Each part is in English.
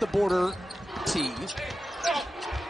the border tee.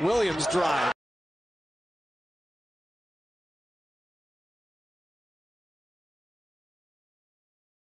Williams drive.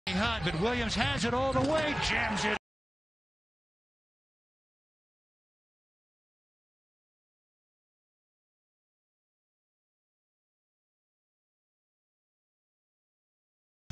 Hot, but Williams has it all the way, jams it.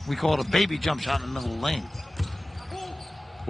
We call it a baby jump shot in the middle lane.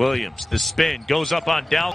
Williams, the spin goes up on Dow.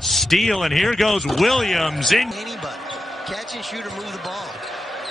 Steal, and here goes Williams in. Anybody. Catch and shoot or move the ball.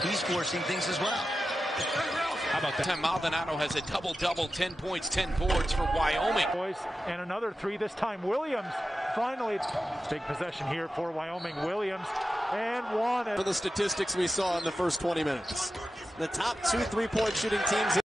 He's forcing things as well. How about that? Maldonado has a double-double, 10 points, 10 boards for Wyoming. Boys, and another three this time. Williams finally big possession here for Wyoming. Williams and one. For the statistics we saw in the first 20 minutes. The top two three-point shooting teams.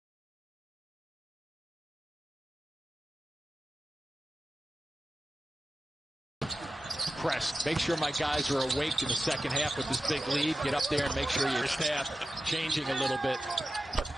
Press. Make sure my guys are awake in the second half with this big lead. Get up there and make sure your staff changing a little bit.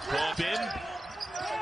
Bump in.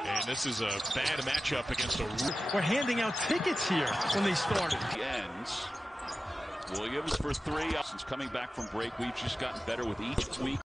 And this is a bad matchup against a. We're handing out tickets here when they started. Ends. Williams for three. Since coming back from break, we've just gotten better with each week.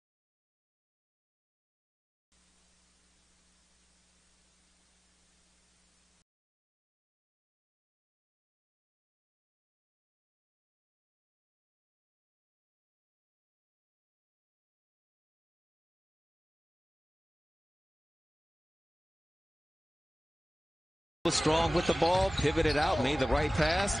Strong with the ball, pivoted out, made the right pass.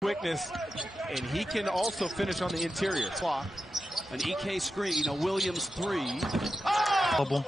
Quickness, and he can also finish on the interior. Clock. An Ike screen, a Williams three. Oh!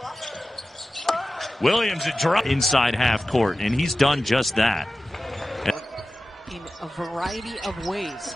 Williams a drop inside half court, and he's done just that. In a variety of ways.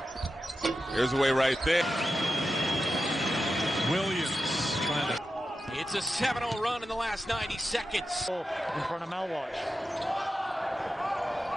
There's a way right there. Williams trying to. It's a 7-0 run in the last 90 seconds. In front of Malwash.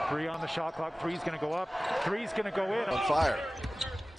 Three on the shot clock. Three's going to go up. Three's going to go in. On fire.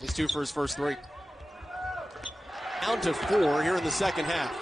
He's two for his first three. Down to four here in the second half.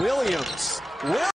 Williams. Williams.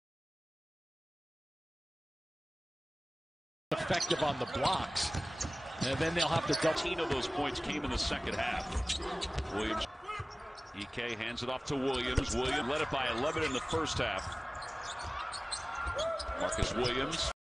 Effective on the blocks. And then they'll have to double. 18 of those points came in the second half. Williams. Ike hands it off to Williams. Williams led it by 11 in the first half. Marcus Williams.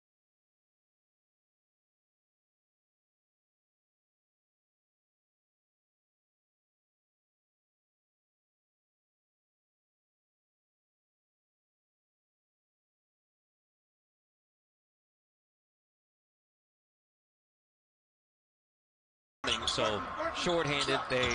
So shorthanded, they.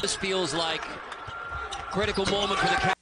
This feels like critical moment for the.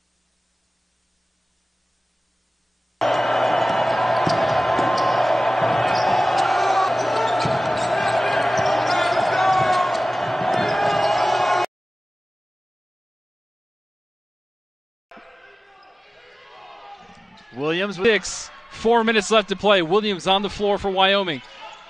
Williams with six. Four minutes left to play. Williams on the floor for Wyoming.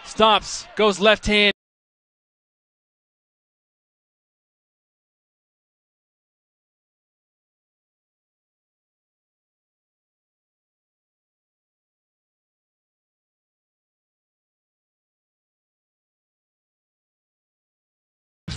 Stops, goes left hand.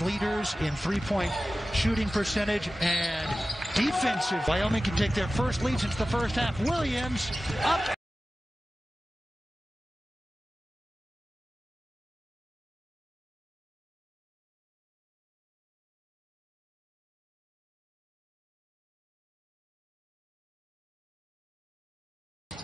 Leaders in three-point shooting percentage and defensive. Wyoming can take their first lead since the first half. Williams up.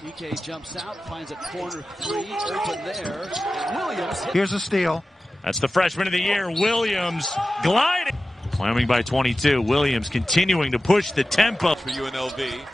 Ike jumps out, finds a corner three, open there. Williams. Here's a steal. That's the freshman of the year, Williams, gliding. Climbing by 22. Williams continuing to push the tempo. For UNLV,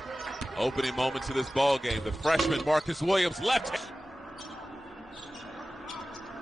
opening moments of this ball game. The freshman Marcus Williams left.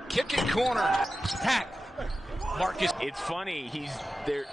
kick it corner. Tack. Marcus. It's funny. He's there.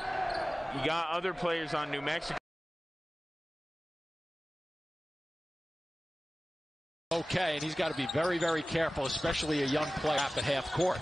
You got other players on New Mexico. Okay, and he's got to be very, very careful, especially a young player at half court.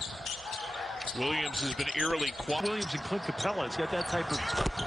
Williams has been eerily quiet. Williams and Clint Capella. It's got that type of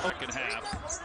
second half.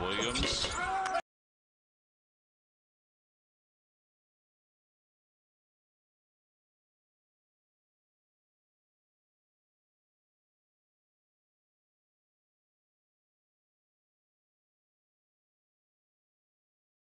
Williams.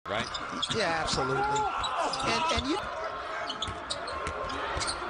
Right? Yeah, absolutely. And, and you.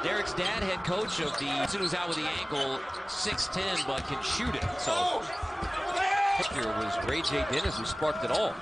Derek's dad, head coach of the who's out with the ankle, 6'10", but can shoot it. So oh, here was Ray J. Dennis who sparked it all.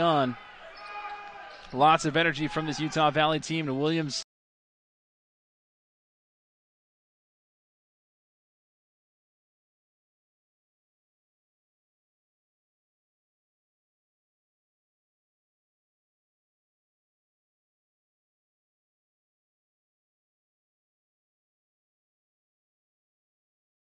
On. Lots of energy from this Utah Valley team to Williams.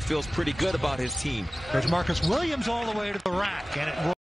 feels pretty good about his team. There's Marcus Williams all the way to the rack, and it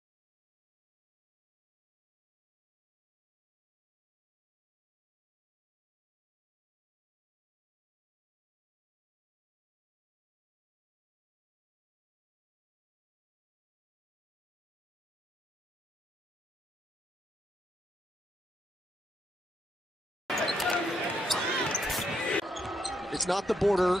It's not the border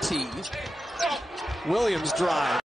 tee. Williams drive.